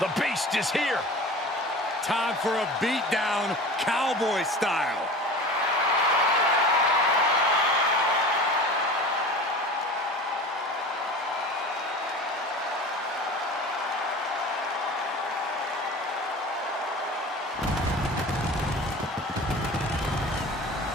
The Beast is here. Time for a beatdown, cowboy style.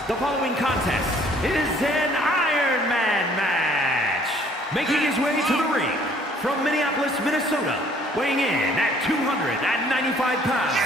The following contest is an Iron Man match. Making his way to the ring from Minneapolis, Minnesota, weighing in at 295 pounds,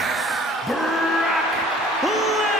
Brock Lesnar.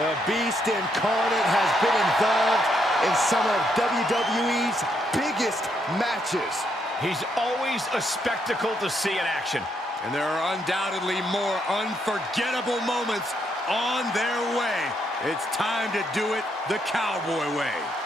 The Beast Incarnate has been involved in some of WWE's biggest matches. He's always a spectacle to see in action. And there are undoubtedly more unforgettable moments on their way. It's time to do it the cowboy way.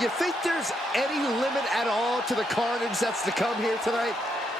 You think there's any limit at all to the carnage that's to come here tonight?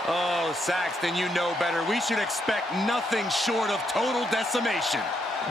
Oh, Saxton, you know better. We should expect nothing short of total decimation.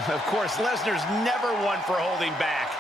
Of course, Lesnar's never one for holding back.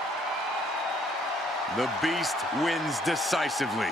The Beast wins decisively.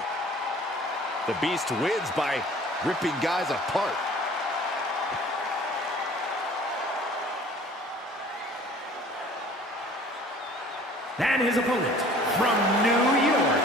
The Beast wins by ripping guys apart. And his opponent from New York,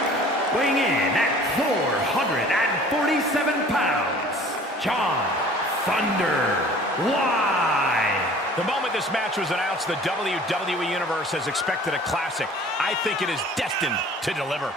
weighing in at 447 pounds, John Thunder Why? The moment this match was announced, the WWE Universe has expected a classic. I think it is destined to deliver.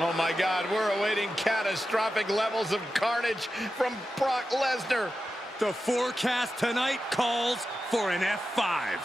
Oh my God, we're awaiting catastrophic levels of carnage from Brock Lesnar. The forecast tonight calls for an F5.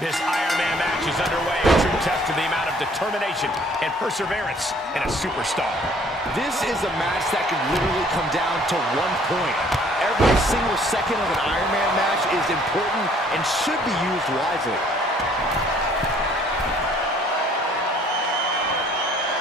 This Iron Man match is underway, test of the amount of determination and perseverance in a superstar. This is a match that could literally come down to one point. Every single second of an Iron Man match is important and should be used wisely.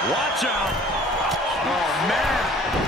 Watch out. Oh, man.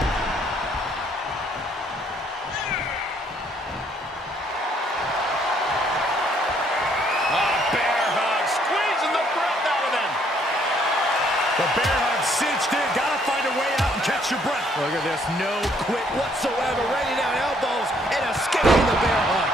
Breath. Look at this, no quit whatsoever. Raining down elbows and escaping the bear hug.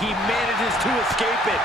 He manages to escape it.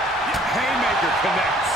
Haymaker connects.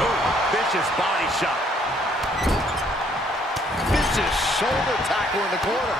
Oh, vicious body shot. Vicious shoulder tackle in the corner.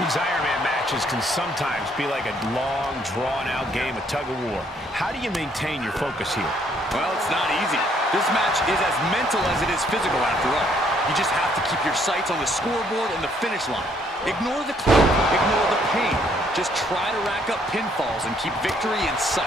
These Iron Man matches can sometimes be like a long, drawn-out game of tug-of-war. How do you maintain your focus here? Well, it's not easy. This match is as mental as it is physical after all. You just have to keep your sights on the scoreboard and the finish line. Ignore the clock, ignore the pain. Just try to rack up pinfalls and keep victory in sight.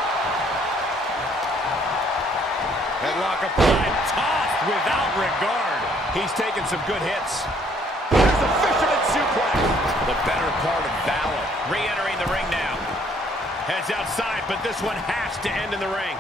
Headlock applied, tossed without regard. He's taking some good hits. There's the fisherman suplex. The better part of valor. Re-entering the ring now. Heads outside, but this one has to end in the ring.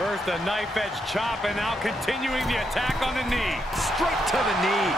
First a knife edge chop and now continuing the attack on the knee. Straight to the knee.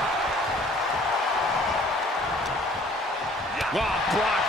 Wow, ah, Brock.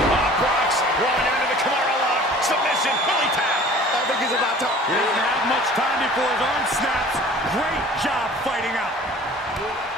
Ah, oh, Brock's rolling into the Kimura lock. Submission, Billy tap. I think he's about to... He doesn't have much time before his arm snaps. Great job fighting out.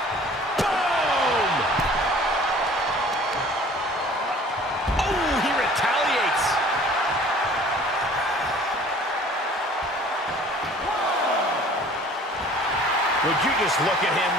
Would you just look at him?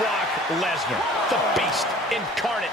Brock Lesnar, the beast incarnate.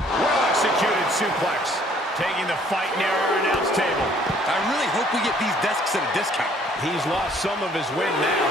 Well executed suplex. Taking the fight near our announce table. I really hope we get these desks at a discount. He's lost some of his win now.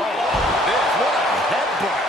Oh, what a headbutt.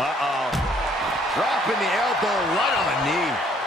Uh-oh. Dropping the elbow right on the knee.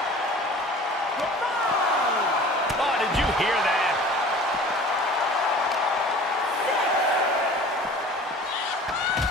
Hear that?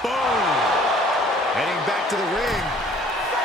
Boom. Heading back to the ring.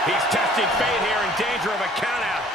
He's testing fate here in danger of a countout.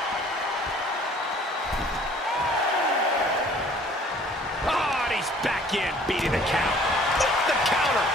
Oh, and he's back in, beating the count. With the counter.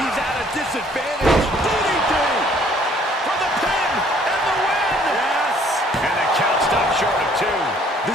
He's at a disadvantage.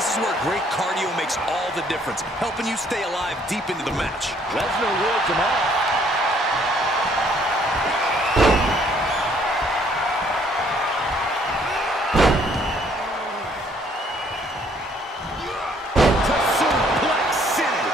This is where great cardio makes all the difference, helping you stay alive deep into the match. Lesnar wards him off. To Suplex City.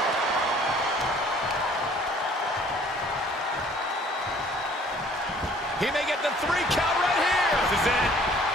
He may get the three count right here. This is it.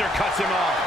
Lesnar cuts him off.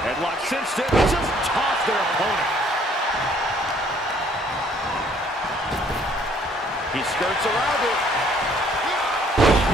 Headlock cinched it. Just tossed their opponent. He skirts around it.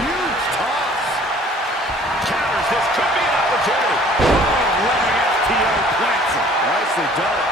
Huge toss. Counters. This could be an opportunity. Oh, running FTO plants. Nicely done.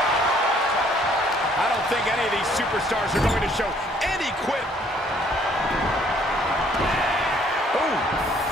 I don't think any of these superstars are going to show any quit.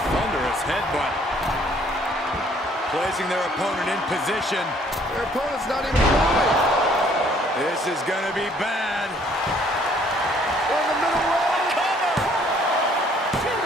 Thunderous headbutt. Placing their opponent in position. Their opponent's not even moving. This is gonna be bad. On the middle rope.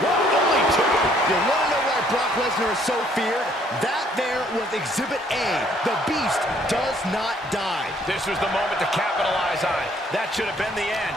Only two. You want to know why Brock Lesnar is so feared? That there was Exhibit A. The Beast does not die. This was the moment to capitalize on. That should have been the end.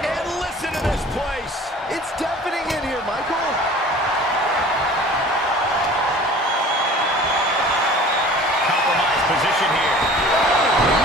And listen to this place. It's deafening in here, Michael. Compromised position here.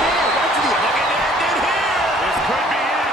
Man, right to the Looking to end it here. This could be it.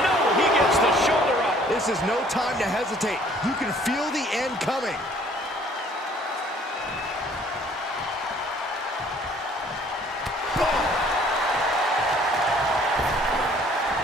No, he gets the shoulder up. This is no time to hesitate. You can feel the end coming.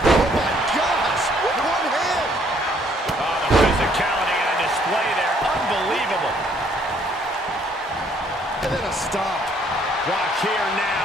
Oh my gosh! One hand! Oh, the physicality on display there. Unbelievable. And then a stomp. Brock here now.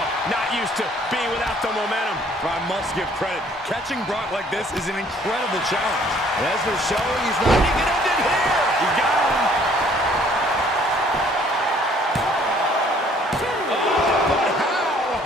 Not used to being without the momentum. I must give credit. Catching Brock like this is an incredible challenge. Lesnar showing he's not... He can end it here. He got him.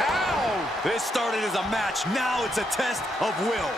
Oh, this started as a match. Now it's a test of will.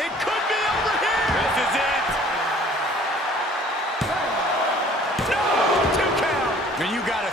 It could be over here. This is it.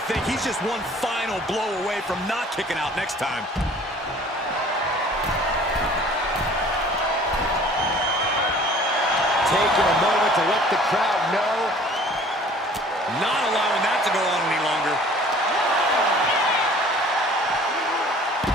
Think he's just one final blow away from not kicking out next time. Taking a moment to let the crowd know Not allowing that to go on any longer.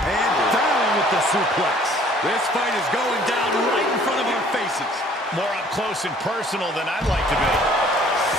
And down with the suplex. This fight is going down right in front of our faces. More up close and personal than I'd like to be.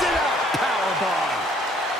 sit out powerbomb.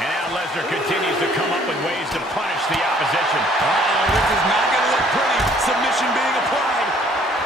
And now Lesnar continues to come up with ways to punish the opposition. Uh-oh, this is not going to look pretty. Submission being applied.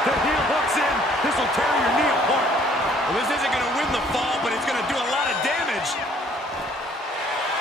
The heel hooks in. This will tear your knee apart. Well, this isn't going to win the fall, but it's going to do a lot of damage.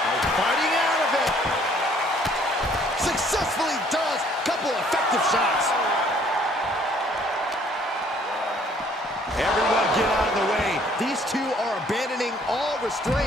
Oh, fighting out of it. Successfully does. Couple effective shots. Everyone get out of the way. These two are abandoning all restraints.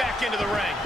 Back into the ring.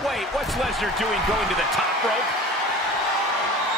Wait, what's Lesnar doing going to the top rope?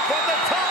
From the top.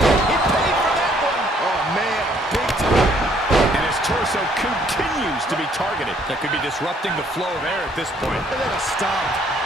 He paid for that one. Oh, man, big time. And his torso continues to be targeted. That could be disrupting the flow of air at this point. And then a stomp.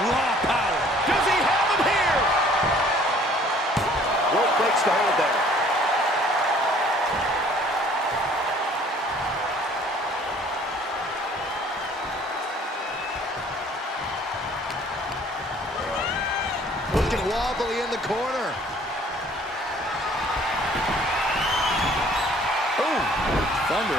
Paw power. Does he have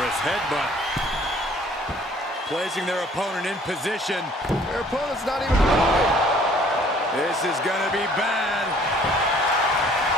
thunderous headbutt. Placing their opponent in position. Their opponent's not even moving. This is gonna be bad.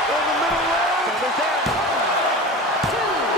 On the middle road. They're down.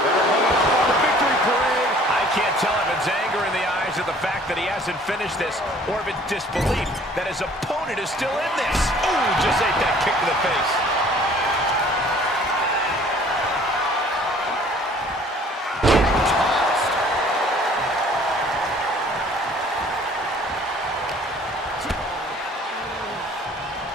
They're heading off on the victory parade. I can't tell if it's anger in the eyes of the fact that he hasn't finished this or if it's disbelief that his opponent is still in this. Ooh, just ate that kick to the face.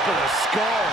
Landing on top of the skull.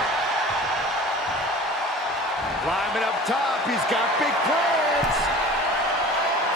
Climbing up top, he's got big plans.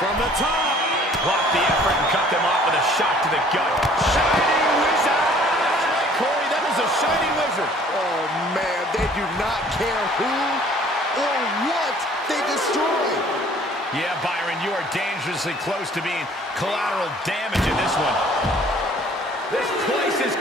From the top. Blocked the effort and cut them off with a shot to the gut. Shining wizard. Corey, that is a shining wizard. Oh, man, they do not care who or what they destroy. Yeah, Byron, you are dangerously close to being collateral damage in this one. This place has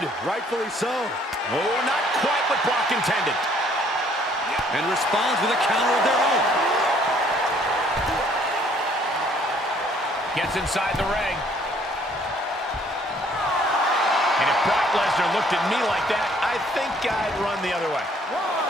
come. Rightfully so. Oh, not quite what Brock intended. And responds with a counter of their own. Gets inside the ring. And if Brock Lesnar looked at me like that, I think I'd run the other way.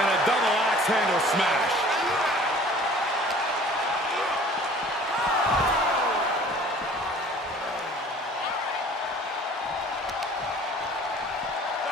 And a double axe handle smash.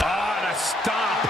Ah, and a stomp.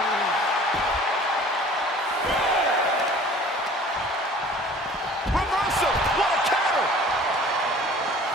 Reversal. What a counter.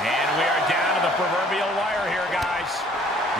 And we are down to the proverbial wire here, guys.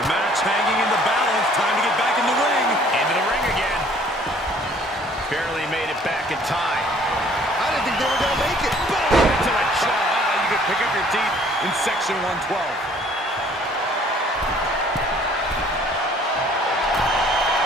The match hanging in the balance. Time to get back in the ring. Into the ring again. Barely made it back in time. I didn't think they were going to make it. Into the jaw. Ah, you could pick up your teeth in section 112.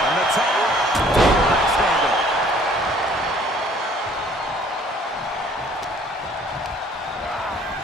On the top. Double.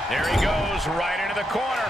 There he goes, right into the corner.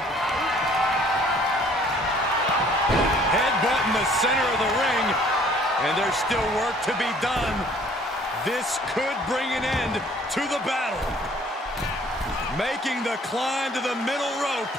Headbutt in the center of the ring. And there's still work to be done. This could bring an end to the battle. Making the climb to the middle rope.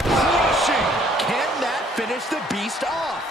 Crushing. Can that finish the beast off?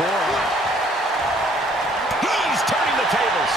Forearm. He's turning the tables.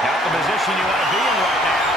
Not the position you want to be in right now.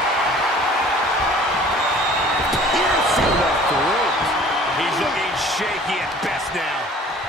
He's looking shaky at best now.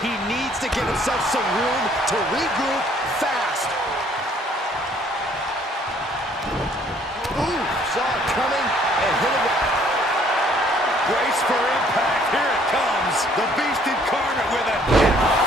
He needs to give himself some room to regroup fast. Ooh, saw it coming and hit him. brace for impact. Here it comes. The beast incarnate with it.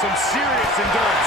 Some serious endurance.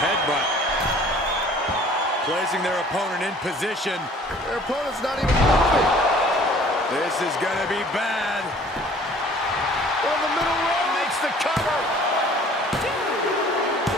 Headbutt. Placing their opponent in position. Their opponent's not even moving. This is gonna be bad. On the middle row. Makes the cover.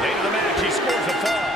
Late in the match, he scores a fall.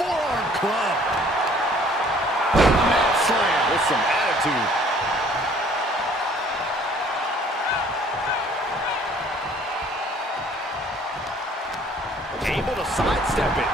Forearm club. Mat slam with some attitude. Able to sidestep it.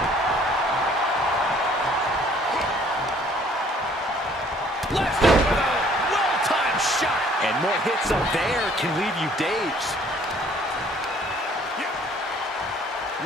Lesnar with a well-timed shot. And more hits up there can leave you dazed.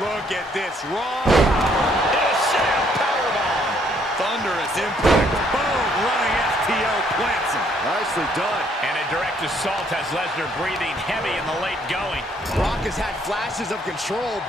Look at this. Raw. Sam powerbomb. Thunderous impact. Boom. Running FTO plants him. Nicely done. And a direct assault has Lesnar breathing heavy in the late going. Brock has had flashes of control.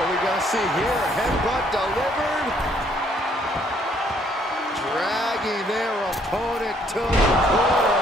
What we gonna see here? Headbutt delivered. Dragging their opponent to the corner.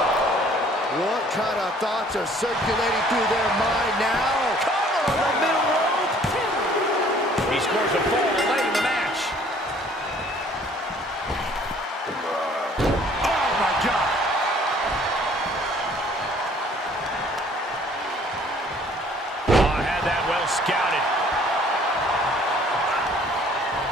What kind of thoughts are circulating through their mind now?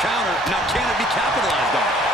Counter. Now can it be capitalized on?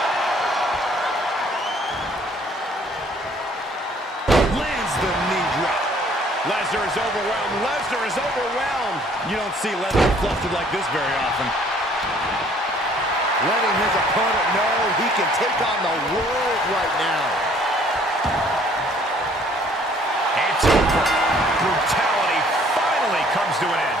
Comes to an end.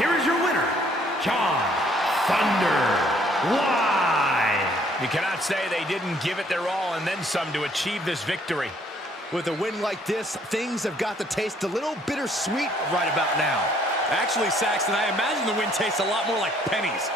Here is your winner, John Thunder. Live. You cannot say they didn't give it their all and then some to achieve this victory. With a win like this, things have got to taste a little bittersweet right about now. Actually, Saxton, I imagine the win tastes a lot more like pennies.